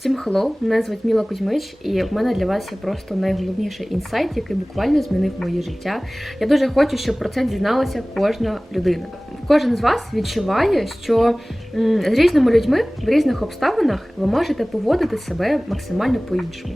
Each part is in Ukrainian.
Всім хеллоу, мене звуть Міла Кузьмич, і в мене для вас є просто найголовніший інсайт, який буквально змінив моє життя. Я дуже хочу, щоб про це дізналася кожна людина. Кожен з вас відчуває, що з різними людьми в різних обставинах ви можете поводити себе максимально по-іншому.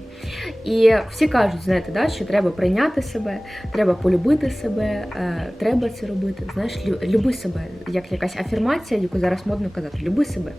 І всі кажуть, знаєте, да, що треба прийняти себе, треба полюбити себе, е, треба це робити. Знаєш, лю- люби себе, як якась афірмація, яку зараз модно казати, люби себе.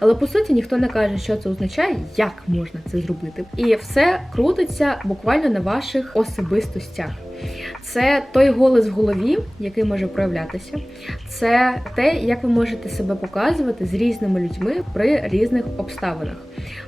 Але по суті ніхто не каже, що це означає, як можна це зробити. І все крутиться буквально на ваших особистостях. Це той голос в голові, який може проявлятися. Це те, як ви можете себе показувати з різними людьми при різних обставинах.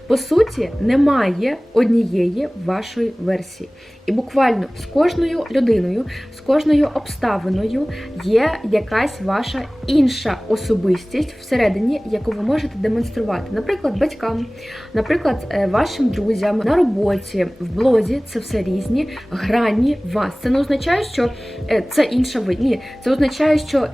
По суті, немає однієї вашої версії. І буквально з кожною людиною, з кожною обставиною є якась ваша інша особистість всередині, яку ви можете демонструвати. Наприклад, батькам, наприклад, е, вашим друзям на роботі, в блозі це все різні грані вас. Це не означає, що е, це інша ви. Ні, це означає, що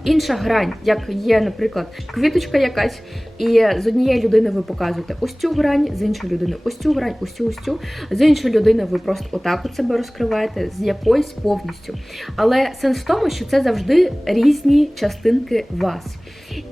інша грань, як є, наприклад, квіточка якась, і з однієї людини ви показуєте ось цю грань, з іншої людини ось цю грань, ось цю, ось цю. З іншої людини ви просто отак от себе розкриваєте, з якоюсь повністю. Але сенс в тому, що це завжди різні частинки вас.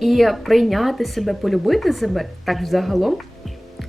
І прийняти себе, полюбити себе так взагалом.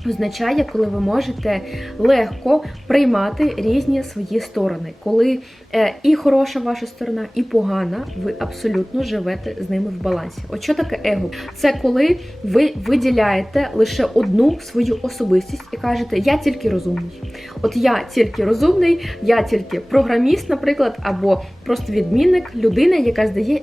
Означає, коли ви можете легко приймати різні свої сторони, коли е, і хороша ваша сторона, і погана, ви абсолютно живете з ними в балансі. От що таке его? Це коли ви виділяєте лише одну свою особистість і кажете, я тільки розумний. От я тільки розумний, я тільки програміст, наприклад, або просто відмінник, людина, яка здає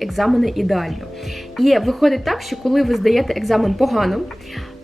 екзамени ідеально. І виходить так, що коли ви здаєте екзамен погано,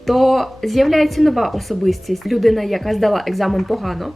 то з'являється нова особистість, людина, яка здала екзамен погано,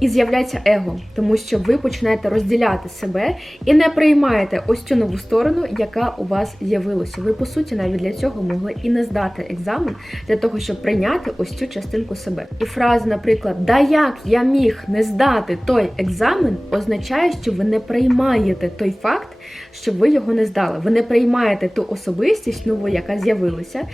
і з'являється его, тому що ви починаєте розділяти себе і не приймаєте ось цю нову сторону, яка у вас з'явилася. Ви по суті навіть для цього могли і не здати екзамен для того, щоб прийняти ось цю частинку себе. І фраза, наприклад, да як я міг не здати той екзамен, означає, що ви не приймаєте той факт, що ви його не здали. Ви не приймаєте ту особистість нову, яка з'явилася,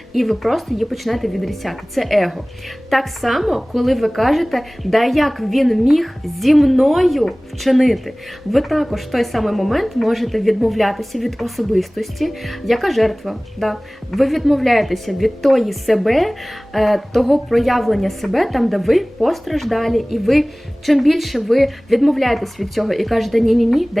і ви просто її починаєте відрізняти. Це его. Так само, коли ви кажете, да як він міг зі мною вчинити, ви також в той самий момент можете відмовлятися від особистості, яка жертва. Да? Ви відмовляєтеся від тої себе, е, того проявлення себе, там, де ви постраждалі, і ви чим більше ви відмовляєтесь від цього і кажете ні ні ні да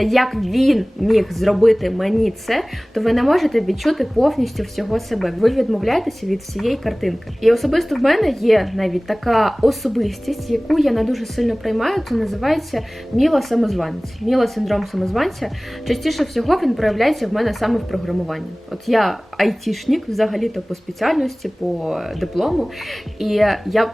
як він міг зробити мені це, то ви не можете відчути повністю всього себе. Ви відмовляєтеся від всієї картинки. І особисто в мене є навіть така особистість, яку я не дуже сильно приймаю. Це називається міла самозванець. Міла синдром самозванця. Частіше всього він проявляється в мене саме в програмуванні. От я айтішник, взагалі-то по спеціальності, по диплому, і я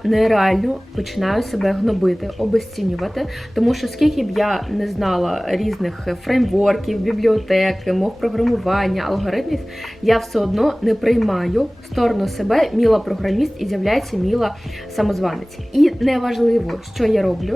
нереально починаю себе гнобити, обесцінювати, тому що скільки б я не знала різних фреймворків, бібліотек, мов програмування, алгоритмів, я все одно не приймаю сторону себе міла програміст і з'являється міла самозванець. І неважливо, що я роблю,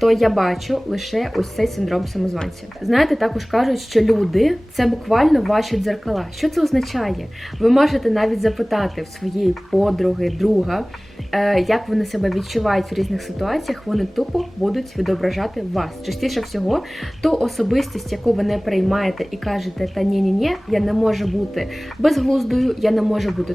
то я бачу лише ось цей синдром самозванця. Знаєте, також кажуть, що люди це буквально ваші дзеркала. Що це означає? Ви можете навіть запитати в своєї подруги, друга, е, як вони себе відчувають в різних ситуаціях, вони тупо будуть відображати вас. Частіше всього, ту особистість, яку ви не приймаєте і кажете, та ні, ні, ні, я не можу бути безглуздою, я не можу бути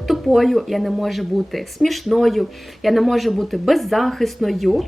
тупою, я не можу бути смішною, я не можу бути беззахисною,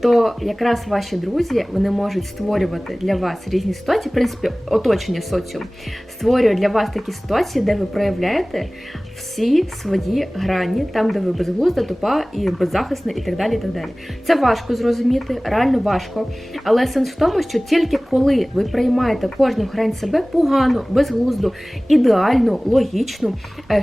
то якраз ваші друзі вони можуть створювати для вас різні ситуації. В принципі, оточення соціум створює для вас такі ситуації, де ви проявляєте всі свої грані, там, де ви безглузда, тупа і беззахисна, і так далі. і так далі. Це важко зрозуміти, реально важко. Але сенс в тому, що тільки коли ви приймаєте кожну грань себе погано, безглузду, ідеальну, логічну, е,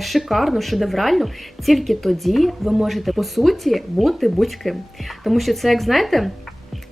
шикарну, шедевральну, тільки тоді ви можете по суті бути будь-ким. Тому що це, як знаєте.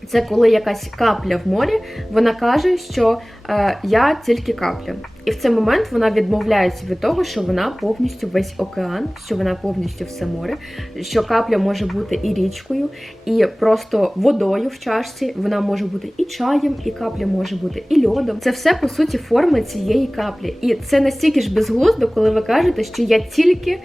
Це коли якась капля в морі, вона каже, що е, я тільки капля. І в цей момент вона відмовляється від того, що вона повністю весь океан, що вона повністю все море, що капля може бути і річкою, і просто водою в чашці. Вона може бути і чаєм, і капля може бути і льодом. Це все по суті форми цієї каплі. І це настільки ж безглуздо, коли ви кажете, що я тільки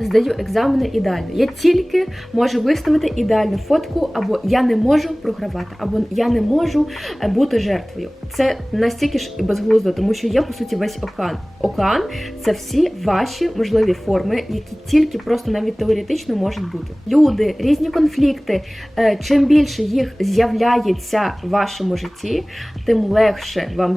здаю екзамени ідеально. Я тільки можу виставити ідеальну фотку, або я не можу програвати, або я не можу е, бути жертвою. Це настільки ж безглуздо, тому що є по суті весь океан. Океан це всі ваші можливі форми, які тільки просто навіть теоретично можуть бути. Люди, різні конфлікти. е, Чим більше їх з'являється в вашому житті, тим легше вам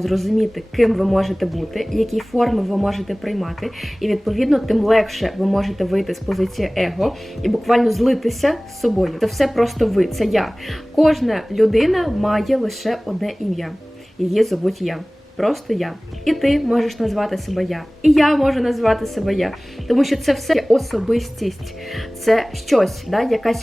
зрозуміти, ким ви можете бути, які форми ви можете приймати, і відповідно тим легше ви можете вийти з позиції его і буквально злитися з собою. Це все просто ви, це я. Кожна людина має лише одне ім'я. Її зовуть я. Просто я. І ти можеш назвати себе я. І я можу назвати себе я. Тому що це все особистість, це щось, да, якась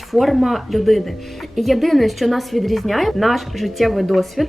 форма людини. І єдине, що нас відрізняє, наш життєвий досвід,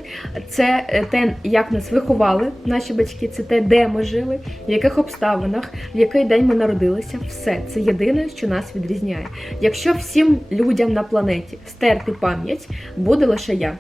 це е, те, як нас виховали наші батьки, це те, де ми жили, в яких обставинах, в який день ми народилися. Все це єдине, що нас відрізняє. Якщо всім людям на планеті стерти пам'ять, буде лише я.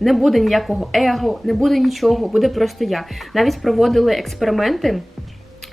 Не буде ніякого его, не буде нічого, буде просто я. Навіть проводили експерименти.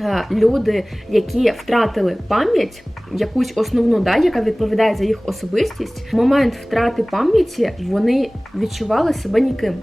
е, Люди, які втратили пам'ять, якусь основну, да, яка відповідає за їх особистість, в момент втрати пам'яті вони відчували себе ніким.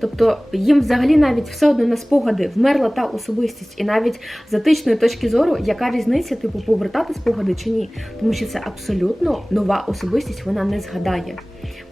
Тобто їм взагалі навіть все одно на спогади вмерла та особистість, і навіть з етичної точки зору, яка різниця, типу, повертати спогади чи ні, тому що це абсолютно нова особистість, вона не згадає.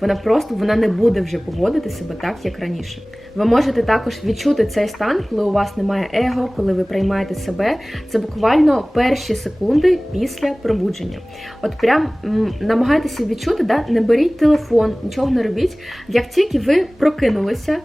Вона просто вона не буде вже поводити себе так, як раніше. Ви можете також відчути цей стан, коли у вас немає его, коли ви приймаєте себе. Це буквально перші секунди після пробудження. От прям м, намагайтеся відчути, да? не беріть телефон, нічого не робіть. Як тільки ви прокинулися.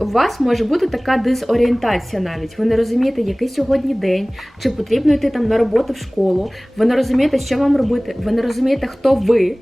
У вас може бути така дезорієнтація навіть. Ви не розумієте, який сьогодні день, чи потрібно йти там на роботу в школу. Ви не розумієте, що вам робити. Ви не розумієте, хто ви.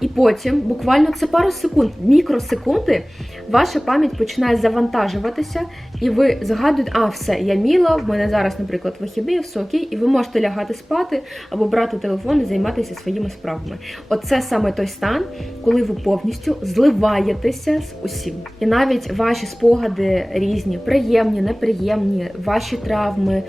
І потім, буквально це пару секунд, мікросекунди, ваша пам'ять починає завантажуватися, і ви згадуєте, а все, я міла, в мене зараз, наприклад, вихідний, все окей, і ви можете лягати спати або брати телефон і займатися своїми справами. Оце саме той стан, коли ви повністю зливаєтеся з усім. І навіть ваші спогади різні, приємні, неприємні, ваші травми,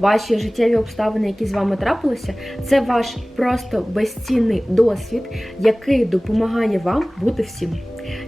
ваші життєві обставини, які з вами трапилися, це ваш просто безцінний досвід, який допомагає вам бути всім.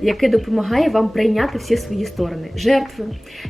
Який допомагає вам прийняти всі свої сторони, жертви,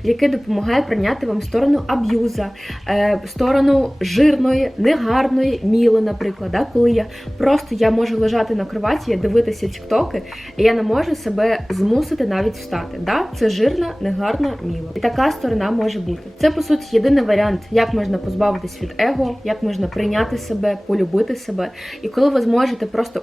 який допомагає прийняти вам сторону аб'юза, е, сторону жирної, негарної міли, наприклад, да? коли я просто я можу лежати на кроваті, дивитися тіктоки, і я не можу себе змусити навіть встати. Да? Це жирна, негарна міла. І така сторона може бути. Це по суті єдиний варіант, як можна позбавитись від его, як можна прийняти себе, полюбити себе. І коли ви зможете просто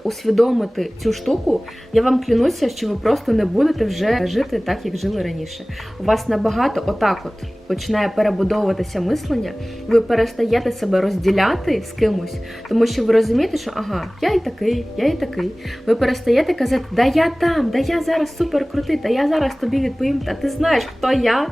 усвідомити цю штуку, я вам клянуся, що ви просто не будете вже жити так, як жили раніше. У вас набагато отак от починає перебудовуватися мислення, ви перестаєте себе розділяти з кимось, тому що ви розумієте, що ага, я і такий, я і такий. Ви перестаєте казати, да я там, да я зараз супер крутий, да я зараз тобі відповім, та ти знаєш, хто я,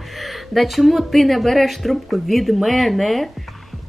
да чому ти не береш трубку від мене.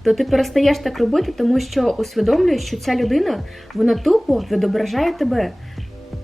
То ти перестаєш так робити, тому що усвідомлюєш, що ця людина вона тупо відображає тебе.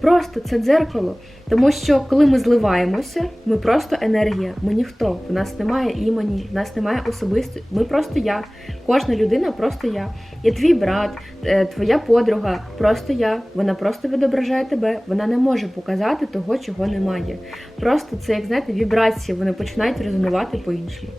Просто це дзеркало. Тому що коли ми зливаємося, ми просто енергія, ми ніхто. У нас немає імені, в нас немає особистості. Ми просто я. Кожна людина просто я. І твій брат, е, твоя подруга, просто я. Вона просто відображає тебе. Вона не може показати того, чого немає. Просто це, як знаєте, вібрації, вони починають резонувати по-іншому.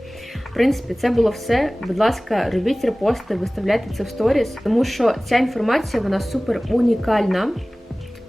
В принципі, це було все. Будь ласка, робіть репости, виставляйте це в сторіс, тому що ця інформація вона супер унікальна.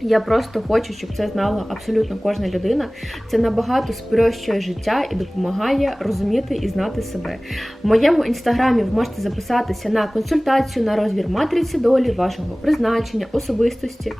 Я просто хочу, щоб це знала абсолютно кожна людина. Це набагато спрощує життя і допомагає розуміти і знати себе. В моєму інстаграмі ви можете записатися на консультацію на розбір матриці долі, вашого призначення, особистості.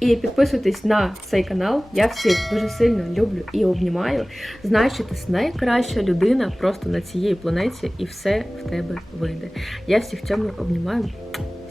І підписуйтесь на цей канал. Я всіх дуже сильно люблю і обнімаю. Знаю, що ти найкраща людина просто на цій планеті, і все в тебе вийде. Я всіх цьому обнімаю.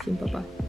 Всім па-па.